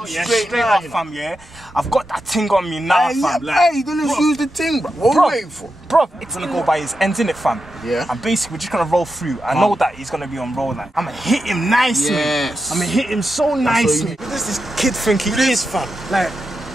Oh, yeah, straight straight up, you know. fam, yeah. I've got that thing on me now, Hey, yeah, fam. like, hey, let's bro, use the thing, bro. What bro, are waiting for? Bro, it's gonna go by his ends, innit, fam? Yeah. And basically, we're just gonna roll through. I know that he's gonna be on roll, like, I'm gonna hit him nicely. Yes. I'm gonna hit him so nicely. What does this kid think he is, fam? Like,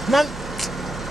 man.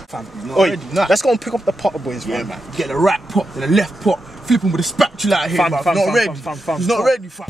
Fam, Oi, nah. let's go and pick up the Potter boys, Yeah, man. Get the right pot, then the left pot, flip him with a spatula out here, Fam, fam, not fam, ready. fam, fam, fam, He's not ready, fam.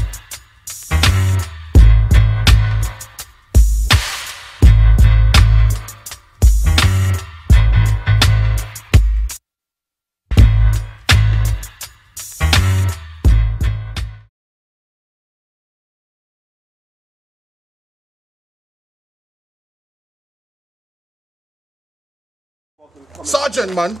Sergeant, man.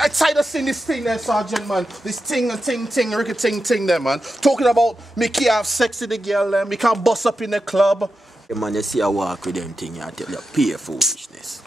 I tired of seeing this thing there, Sergeant, man. This thing a ting, ting, a ting, ting there, man. Talking about me can't have sex with the girl, them. Me can't bust up in the club. Yeah, man, you see I walk with them thing, I tell you, pure foolishness.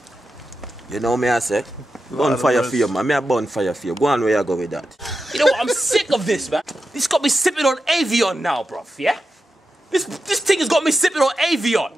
You know me, I say? Burn fire for you, man. Me a burn fire for you. Go on where you go with that. You know what? I'm sick of this, man. This got me sipping on Avion now, bruv. Yeah. This this thing has got me sipping on Avion.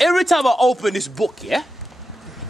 Every time I open this book, yeah,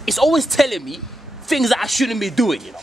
it's always telling me things that I shouldn't be doing. You know,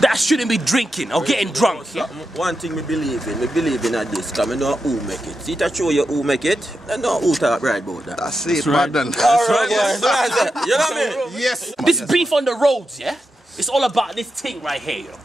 that I shouldn't be drinking or getting drunk. Yeah. Something- One thing me believe in, me believe in a this, because I know who make it. See, to show you who make it, I know who talk right about that. That's it, man. Then. All right, boys. That's it. You know what I mean? Yes. This beef on the roads, yeah, it's all about this thing right here, you know.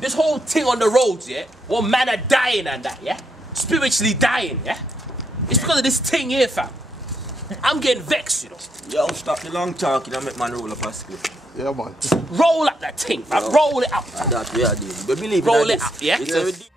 This whole thing on the roads, yeah, one man are dying and that, yeah, spiritually dying, yeah. It's because of this thing here, fam. I'm getting vexed, you know. Yo, stop the long talking and make man roll up a script. Yeah, man. Roll up that thing, fam. Yo. Roll it up. Ah, and that we are doing. We believe Roll it this. up, yeah? It's Yes.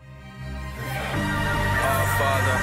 Our Father,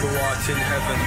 who art in heaven,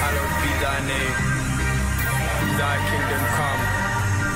hallowed be thy name. Thy kingdom come,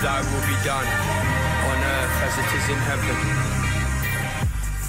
thy will be done, on earth as it is in heaven.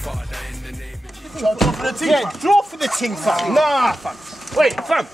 Father, in the name of Jesus. Draw for the thing, Yeah, fam. draw for the thing, fam. Nah, fam. Wait, fam.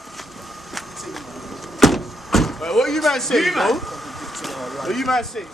Wait, what you man say, bro? What you man say?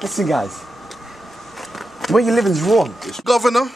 Listen, guys. Where you're living's wrong. Governor,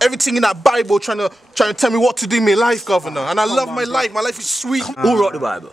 everything in that Bible trying to trying to tell me what to do in my life, Governor. And I love my life. My life is sweet. Who wrote the Bible?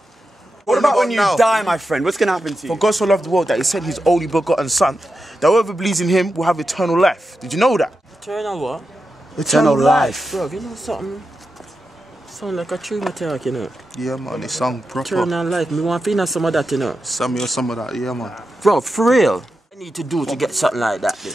What about when you now? die, my friend? What's gonna happen to you? For God so loved the world that He sent His only begotten Son, that whoever believes in Him will have eternal life. Did you know that? Eternal what? Eternal life. Bro, you know something? Sound like a true talk, you know. Yeah, man. They sung proper. Eternal life. Me want to know some of that, you know. Some of or some of that. Yeah, man. Bro, for real. I need to do to get something like that, then.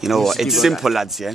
You know what? It's it simple, lads, yeah?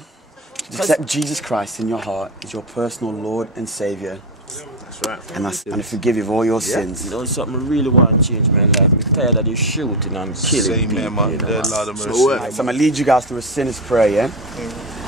Just accept Jesus Christ in your heart as your personal Lord and Savior. That's right. And, I, and I forgive you of all your You sins. know something I really want to change my life. I'm tired of this shooting and killing Same people. here, man. you know, Dear man. Lord of So mercy. what? Right, so I'm gonna lead you guys through a sinner's prayer, yeah?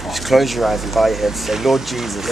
Just close your eyes and bow your head. Say, Lord Jesus,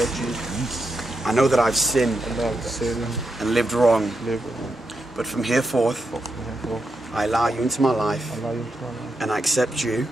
I know that I've sinned and lived wrong. But from here forth, I allow you into my life and I accept you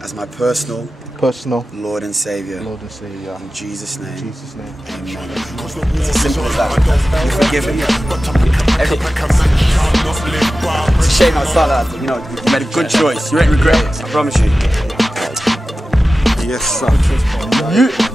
as my personal Personal. Lord and Savior. Lord and Savior. In Jesus' name. Jesus' name. Amen. It's as simple as that. You're forgiven. It's a shame I saw that. You know, you made a good choice. You ain't regret it. I promise you. Yes, sir. You.